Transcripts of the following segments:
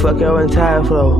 fuck your entire flow.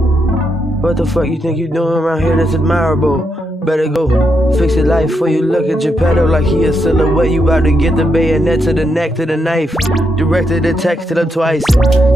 What the fuck you think you doing around here that's admirable? Better go fix your life before you look at your like he a silhouette. You about to get the bayonet to the neck to the knife. Directed the text to them twice.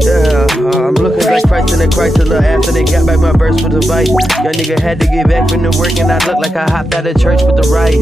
Yeah, uh, I'm looking like Christ in the Christ a Chrysler after they got back my verse with a vice. Young nigga had to get back from the work and I look like I hopped out of church with the rice.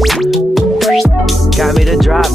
Got me the drop,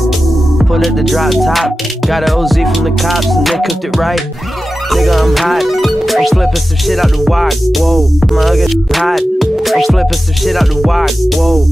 pull at the drop top. Got an OZ from the cops and they cooked it right. Nigga, I'm hot. Shit out the wok. Whoa, my nigga hot. I'm flipping some shit out the wok. Whoa,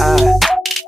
ah,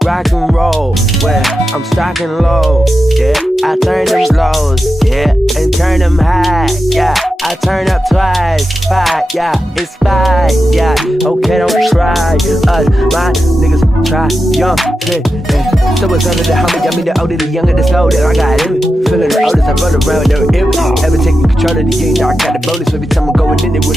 rock and roll. Where I'm stocking low. Yeah, I turn them lows. Yeah, and turn them high. Yeah, I turn up twice. Five. Yeah, it's five. Yeah, okay, don't try us. My niggas try young. Yeah, so it's under the homie, got me the older, the younger, the slow that I got it. Feeling the oldest, I run around, never every. Ever taking control of the game, now I got the bonus. Every time I'm going in, it what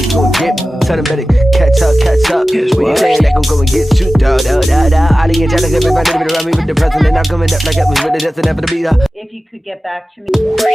it's gonna get me. Tell them better catch up, catch up. When you saying that gon' go and get you, da da da da. I didn't get jealous, everybody around me with the president. I'm coming up like it was with the death and after the beat. If you could get back to me.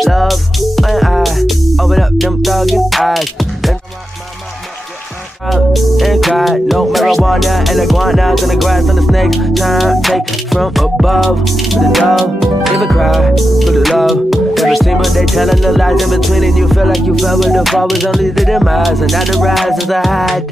Love, when I open up them thuggin' eyes. And uh, cry, no marijuana and iguanas and the grass and the snakes. Time take from above for the dove. Give a cry for the love. Never seen but they telling the lies in between, and you feel like you fell with the fall was only the demise, and not the rise as I hide.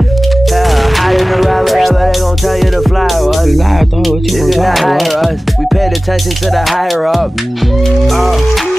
Yeah, hide in the ride, whatever they gon' tell you to fly us. Lie, though, what you This gonna is hire us. We paid attention to the higher up. Oh.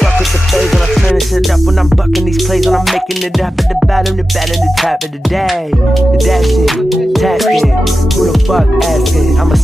Fuck with the phase when I finish it up when I'm bucking these plays when I'm making it up at the bottom, the bottom, the top of the day. The dash in, tap in. Who the fuck asking? Slap them.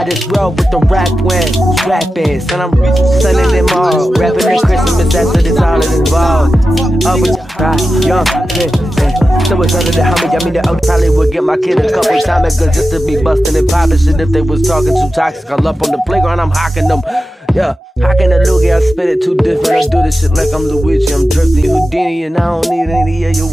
I just roll with the rap when strap in. Son, I'm selling them all. Rapping the Christmas after this all is involved. Up with cry, young, yeah. So it's under the homie, got me the old probably would get my kid a couple times ago just to be busting and popping shit if they was talking too toxic. I up on the playground, I'm hocking them. Yeah, hocking the loogie, I spit it too different. I do this shit like I'm Luigi, I'm drifting Houdini, and I don't need any of your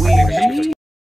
weed.